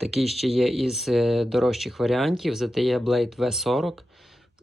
Такий ще є із е, дорожчих варіантів. ZTE Blade V40.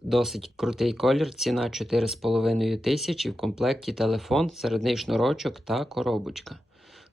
Досить крутий колір, ціна 4,5 тисячі. В комплекті телефон, середній шнурочок та коробочка.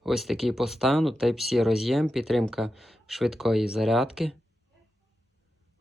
Ось такий по стану, Type-C роз'єм, підтримка швидкої зарядки.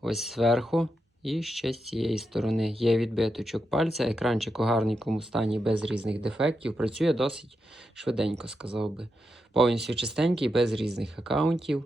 Ось зверху. І ще з цієї сторони є відбиточок пальця. Екранчик у гарненькому стані без різних дефектів. Працює досить швиденько, сказав би. Повністю чистенький, без різних аккаунтів.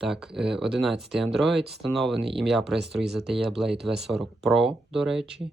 Так, е, 11 Android встановлений. Ім'я пристрою ZTE Blade V40 Pro, до речі.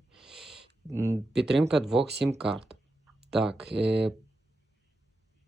Підтримка двох сім-карт. Так, е,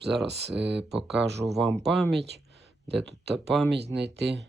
зараз е, покажу вам пам'ять. Де тут пам'ять знайти?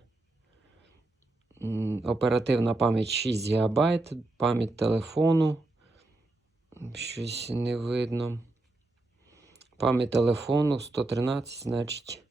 Оперативна пам'ять 6 ГБ, пам'ять телефону. Щось не видно. Пам'ять телефону 113, значить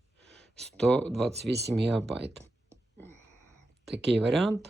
128 ГБ. Такий варіант.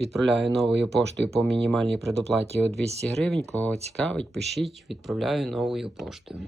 Відправляю новою поштою по мінімальній предоплаті у 200 гривень. Кого цікавить, пишіть, відправляю новою поштою.